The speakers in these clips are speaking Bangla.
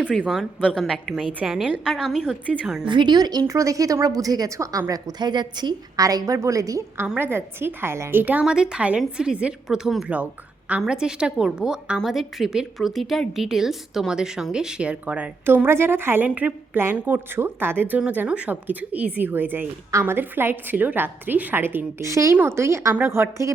Everyone welcome back to my channel আর আমি হচ্ছি ঝর্ণা। ভিডিওর ইন্ট্রো দেখেই তোমরা বুঝে গেছো আমরা কোথায় যাচ্ছি। আর একবার বলে দিই আমরা যাচ্ছি থাইল্যান্ড। এটা আমাদের থাইল্যান্ড সিরিজের প্রথম ভ্লগ আমরা চেষ্টা করব আমাদের ট্রিপের প্রতিটা ডিটেলস তোমাদের সঙ্গে শেয়ার করার। তোমরা যারা থাইল্যান্ড ট্রিপ প্ল্যান করছ, তাদের জন্য যেন সবকিছু ইজি হয়ে যায়। আমাদের ফ্লাইট ছিল রাত্রি সাড়ে তিনটে। সেই মতোই আমরা ঘর থেকে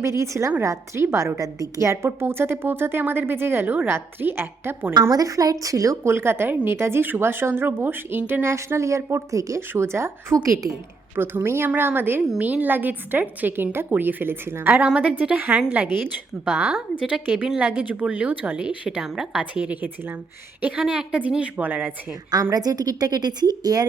বেরিয়েছিলাম রাত্রি বারোটার দিকে। এয়ারপোর্ট পৌঁছাতে পৌঁছাতে আমাদের বেজে গেল রাত্রি একটা পনেরো আমাদের ফ্লাইট ছিল কলকাতার নেতাজি সুভাষচন্দ্র বোস ইন্টারন্যাশনাল এয়ারপোর্ট থেকে সোজা ফুকেটে। প্রথমেই আমরা আমাদের মেন লাগেজটার চেক ইনটা করিয়ে ফেলেছিলাম। আর আমাদের যেটা হ্যান্ড লাগেজ বা যেটা কেবিন লাগেজ বললেও চলে সেটা আমরা কাছেই রেখেছিলাম। এখানে একটা জিনিস বলার আছে। আমরা যে টিকিটটা কেটেছি এয়ার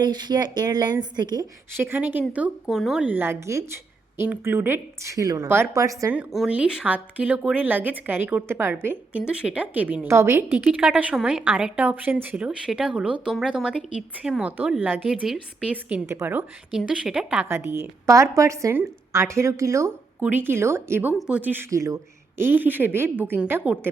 এশিয়া এয়ারলাইন্স থেকে সেখানে কিন্তু কোনো লাগেজ ইনক্লুডেড ছিল না। পার পার্সন অনলি সাত কিলো করে লাগেজ ক্যারি করতে পারবে, কিন্তু সেটা কেবিনে তবে টিকিট কাটার সময় আরেকটা অপশন ছিল, সেটা হলো তোমরা তোমাদের ইচ্ছে মতো লাগেজের স্পেস কিনতে পারো, কিন্তু সেটা টাকা দিয়ে। পার পার্সন আঠেরো কিলো, কুড়ি কিলো এবং পঁচিশ কিলো, এই হিসেবে বুকিংটা করতে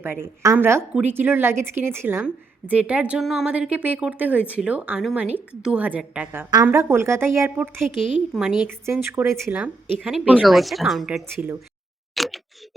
পারে। আমরা কুড়ি কিলোর লাগেজ কিনেছিলাম যেটার জন্য আমাদেরকে পে করতে হয়েছিল আনুমানিক দু হাজার টাকা। আমরা কলকাতা এয়ারপোর্ট থেকেই মানি এক্সচেঞ্জ করেছিলাম। এখানে বেশ কয়েকটা কাউন্টার ছিল।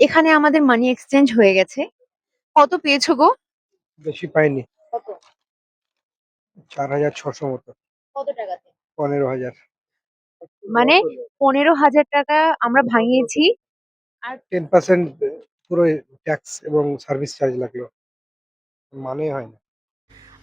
এখানে আমাদের মানি এক্সচেঞ্জ হয়ে গেছে। কত পেয়েছ গো? বেশি পাইনি। কত? চার হাজার ছশো মতো। কত টাকাতে? পনেরো হাজার। মানে পনেরো হাজার টাকা আমরা ভাঙিয়েছি। টেন পার্সেন্ট পুরো ট্যাক্স এবং সার্ভিস চার্জ লাগল। মানে হয় না।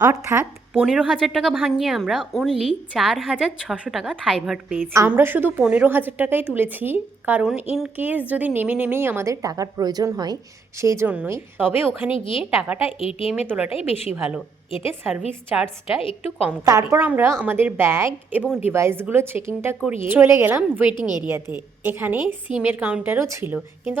অর্থাৎ পনেরো হাজার টাকা ভাঙিয়ে আমরা অনলি চার হাজার ছশো টাকা থাইভার্ট পেয়েছি। আমরা শুধু পনেরো হাজার টাকাই তুলেছি, কারণ ইন কেস যদি নেমে নেমেই আমাদের টাকার প্রয়োজন হয়, সেই জন্যই। তবে ওখানে গিয়ে টাকাটা এটিএমে তোলাটাই বেশি ভালো। এতে সার্ভিস চার্জটা একটু কম তারপর আমরা আমাদের ব্যাগ এবং ডিভাইসগুলো চেকিংটা করিয়ে চলে গেলাম ওয়েটিং এরিয়াতে এখানে সিমের কাউন্টারও ছিল কিন্তু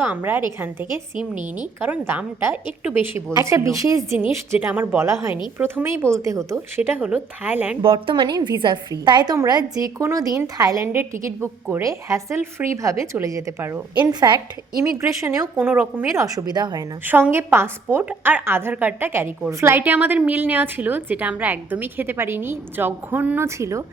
আমরা আর এখান থেকে সিম নিইনি কারণ দামটা একটু বেশি বল একটা বিশেষ জিনিস যেটা আমার বলা হয়নি প্রথমেই বলতে হতো সেটা হলো থাইল্যান্ড বর্তমানে ভিসা ফ্রি তাই তোমরা যে কোনো দিন থাইল্যান্ডের টিকিট বুক করে হ্যাসেল ফ্রি ভাবে চলে যেতে পারো। ইনফ্যাক্ট ইমিগ্রেশনেও কোনো রকমের অসুবিধা হয় না। সঙ্গে পাসপোর্ট আর আধার কার্ডটা ক্যারি করো ফ্লাইটে আমাদের মিল নেওয়া ছিল যেটা আমরা একদমই খেতে পারিনি জঘন্য ছিল।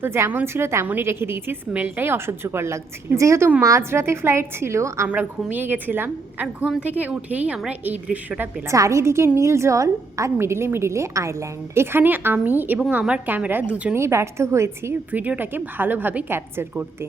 তো যেমন ছিল তেমনই রেখে দিয়েছি স্মেলটাই অসহ্যকর লাগছিল। যেহেতু মাঝরাতে ফ্লাইট ছিল আমরা ঘুমিয়ে গেছিলাম আর ঘুম থেকে উঠেই আমরা এই দৃশ্যটা পেলাম। চারিদিকে নীল জল আর মিডিলে মিডিলে আইল্যান্ড। এখানে আমি এবং আমার ক্যামেরা দুজনেই ব্যর্থ হয়েছি ভিডিওটাকে ভালোভাবে ক্যাপচার করতে।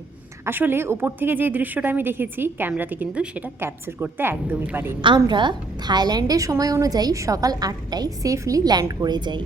আসলে উপর থেকে যে দৃশ্যটা আমি দেখেছি ক্যামেরাতে কিন্তু সেটা ক্যাপচার করতে একদমই পারিনি। আমরা থাইল্যান্ডের সময় অনুযায়ী সকাল আটটায় সেফলি ল্যান্ড করে যাই।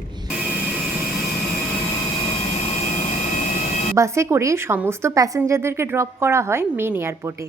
বাসে করে সমস্ত প্যাসেঞ্জারদেরকে ড্রপ করা হয় মেন এয়ারপোর্টে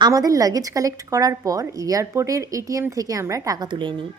আমাদের লাগেজ কালেক্ট করার পর এয়ারপোর্টের এটিএম থেকে আমরা টাকা তুলে নিই।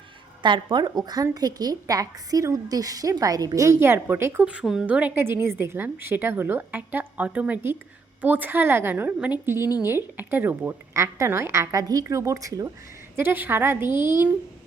তারপর ওখান থেকে ট্যাক্সির উদ্দেশ্যে বাইরে বেরোই। এই এয়ারপোর্টে খুব সুন্দর একটা জিনিস দেখলাম, সেটা হলো একটা অটোমেটিক পোছা লাগানোর মানে ক্লিনিংয়ের একটা রোবট একটা নয়, একাধিক রোবট ছিল, যেটা সারা দিন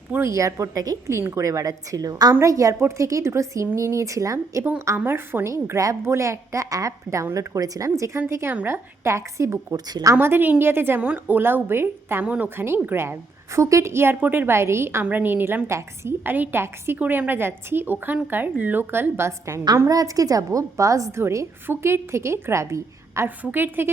পুরো এয়ারপোর্টটাকে ক্লিন করে বেড়াচ্ছিল। আমরা এয়ারপোর্ট থেকেই দুটো সিম নিয়ে নিয়েছিলাম এবং আমার ফোনে গ্র্যাব বলে একটা অ্যাপ ডাউনলোড করেছিলাম, যেখান থেকে আমরা ট্যাক্সি বুক করছিলাম। আমাদের ইন্ডিয়াতে যেমন ওলা উবের তেমন ওখানে গ্র্যাব ফুকেট এয়ারপোর্টের বাইরেই আমরা নিয়ে নিলাম ট্যাক্সি, আর এই ট্যাক্সি করে আমরা যাচ্ছি ওখানকার লোকাল বাস স্ট্যান্ড। আমরা আজকে যাব বাস ধরে ফুকেট থেকে ক্রাবি, আর ফুকেট থেকে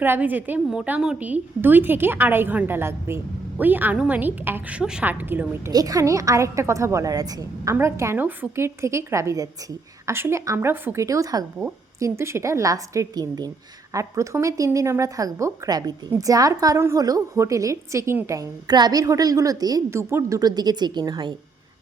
ক্রাবি যেতে মোটামুটি দুই থেকে আড়াই ঘণ্টা লাগবে। ওই আনুমানিক একশো ষাট কিলোমিটার। এখানে আরেকটা কথা বলার আছে, আমরা কেন ফুকেট থেকে ক্রাবি যাচ্ছি? আসলে আমরা ফুকেটেও থাকব কিন্তু সেটা লাস্টের তিন দিন। আর প্রথমে তিন দিন আমরা থাকব ক্র্যাবিতে। যার কারণ হলো হোটেলের চেক ইন টাইম। ক্র্যাবির হোটেলগুলোতে দুপুর দুটোর দিকে চেক ইন হয়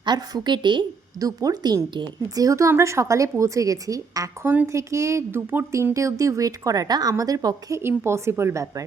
আর ফুকেটে দুপুর তিনটে। যেহেতু আমরা সকালে পৌঁছে গেছি, এখন থেকে দুপুর তিনটে অবধি ওয়েট করাটা আমাদের পক্ষে ইম্পসিবল ব্যাপার।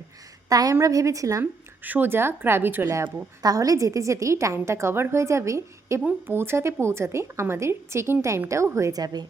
তাই আমরা ভেবেছিলাম সোজা ক্রাবি চলে যাব তাহলে যেতে যেতেই টাইমটা কভার হয়ে যাবে এবং পৌঁছাতে পৌঁছাতে আমাদের চেক ইন টাইমটাও হয়ে যাবে।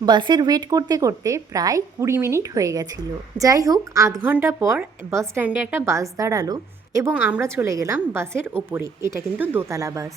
বাসের ওয়েট করতে করতে প্রায় কুড়ি মিনিট হয়ে গেছিল। যাই হোক, আধ ঘণ্টা পর বাস স্ট্যান্ডে একটা বাস দাঁড়াল এবং আমরা চলে গেলাম বাসের ওপরে। এটা কিন্তু দোতলা বাস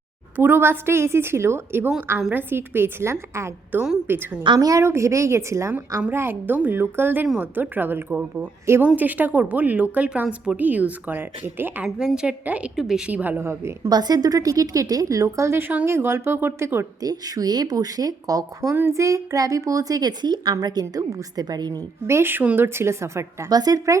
পুরো বাসটাই এসি ছিল এবং আমরা সিট পেয়েছিলাম একদম পেছনে। আমি আরও ভেবেই গেছিলাম, আমরা একদম লোকালদের মতো ট্রাভেল করব এবং চেষ্টা করব লোকাল ট্রান্সপোর্টই ইউজ করার। এতে অ্যাডভেঞ্চারটা একটু বেশি ভালো হবে। বাসের দুটো টিকিট কেটে লোকালদের সঙ্গে গল্প করতে করতে শুয়ে বসে কখন যে ক্র্যাবি পৌঁছে গেছি আমরা কিন্তু বুঝতে পারিনি। বেশ সুন্দর ছিল সফরটা। বাসের প্রায়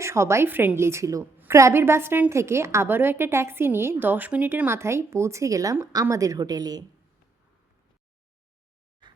সবাই ফ্রেন্ডলি ছিল। ক্র্যাবির বাস স্ট্যান্ড থেকে আবারও একটা ট্যাক্সি নিয়ে দশ মিনিটের মাথায় পৌঁছে গেলাম আমাদের হোটেলে।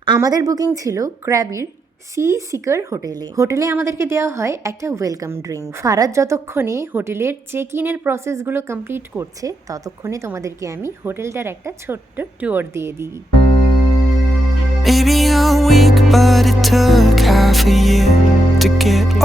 আমাদের বুকিং ছিল ক্র্যাবির সি সিকার হোটেলে। হোটেলে আমাদেরকে দেওয়া হয় একটা ওয়েলকাম ড্রিঙ্ক। ফারাদ যতক্ষণে হোটেলের চেক ইনের প্রসেসগুলো কমপ্লিট করছে ততক্ষণে তোমাদেরকে আমি হোটেলটার একটা ছোট্ট ট্যুর দিয়ে দিই।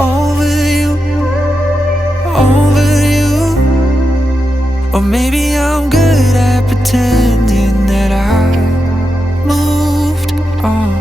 Over you, over. Or maybe I'm good at pretending that I moved on.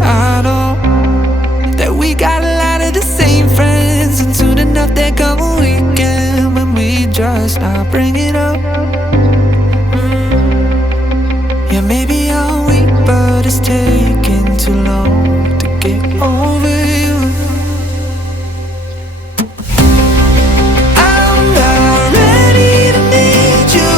I know that we got a lot of the same friends, and soon enough there come a weekend when we just not bring it up.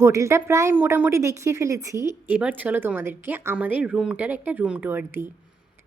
হোটেলটা প্রায় মোটামুটি দেখিয়ে ফেলেছি। এবার চলো তোমাদেরকে আমাদের রুমটার একটা রুম টুয়ার দিই।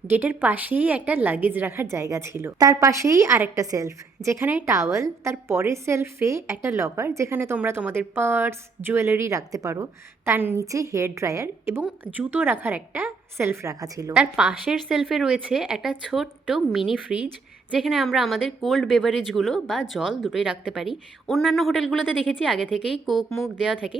গেটের পাশেই একটা লাগেজ রাখার জায়গা ছিল। তার পাশেই আরেকটা সেলফ যেখানে টাওয়েল তার পরের সেলফে একটা লকার যেখানে তোমরা তোমাদের পার্স জুয়েলারি রাখতে পারো। তার নিচে হেয়ার ড্রায়ার এবং জুতো রাখার একটা সেলফ রাখা ছিল। তার পাশের সেলফে রয়েছে একটা ছোট্ট মিনি ফ্রিজ যেখানে আমরা আমাদের কোল্ড বেভারেজগুলো বা জল দুটোই রাখতে পারি। অন্যান্য হোটেলগুলোতে দেখেছি আগে থেকেই কোক মুখ দেওয়া থাকে,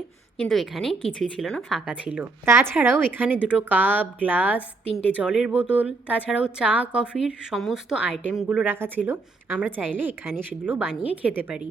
কিন্তু এখানে কিছুই ছিল না, ফাঁকা ছিল। তাছাড়াও এখানে দুটো কাপ গ্লাস তিনটে জলের বোতল, তাছাড়াও চা কফির সমস্ত আইটেমগুলো রাখা ছিল। আমরা চাইলে এখানে সেগুলো বানিয়ে খেতে পারি।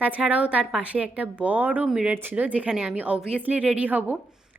তাছাড়াও তার পাশে একটা বড় মিরর ছিল, যেখানে আমি অবভিয়াসলি রেডি হব।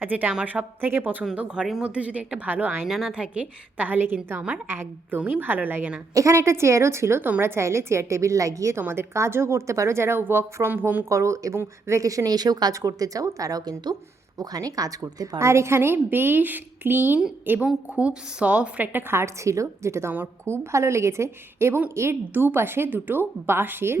আর যেটা আমার সব থেকে পছন্দ, ঘরের মধ্যে যদি একটা ভালো আয়না না থাকে, তাহলে কিন্তু আমার একদমই ভালো লাগে না। এখানে একটা চেয়ারও ছিল, তোমরা চাইলে চেয়ার টেবিল লাগিয়ে তোমাদের কাজও করতে পারো। যারা ওয়ার্ক ফ্রম হোম করো এবং ভ্যাকেশনে এসেও কাজ করতে চাও, তারাও কিন্তু ওখানে কাজ করতে পারো। আর এখানে বেশ ক্লিন এবং খুব সফট একটা খাট ছিল, যেটা তো আমার খুব ভালো লেগেছে। এবং এর দুপাশে দুটো বাঁশের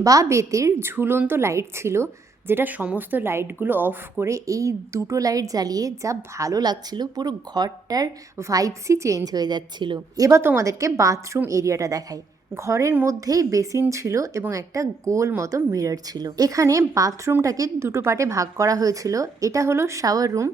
বা বেতের ঝুলন্ত লাইট ছিল। যেটা সমস্ত লাইটগুলো অফ করে এই দুটো লাইট জ্বালিয়ে যা ভালো লাগছিল, পুরো ঘরটার ভাইবসই চেঞ্জ হয়ে যাচ্ছিল। এবার তোমাদেরকে বাথরুম এরিয়াটা দেখাই। ঘরের মধ্যেই বেসিন ছিল এবং একটা গোল মতো মিরর ছিল। এখানে বাথরুমটাকে দুটো পার্টে ভাগ করা হয়েছিল। এটা হলো শাওয়ার রুম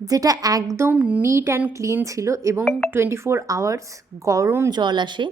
যেটা একদম নিট অ্যান্ড ক্লিন ছিল এবং টোয়েন্টি ফোর আওয়ার্স গরম জল আসে।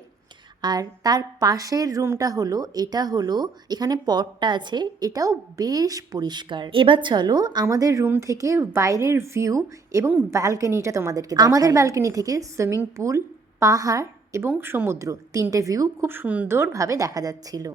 আর তার পাশের রুমটা হলো, এটা হলো, এখানে পটটা আছে, এটাও বেশ পরিষ্কার। এবার চলো আমাদের রুম থেকে বাইরের ভিউ এবং ব্যালকনিটা তোমাদেরকে আমাদের ব্যালকনি থেকে সুইমিং পুল, পাহাড় এবং সমুদ্র, তিনটে ভিউ খুব সুন্দরভাবে দেখা যাচ্ছিল।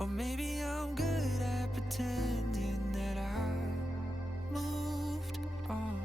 Or maybe I'm good at pretending that I moved on.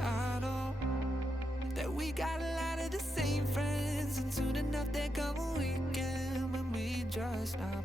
I know that we got a lot of the same friends, and soon enough there come a weekend when we just not.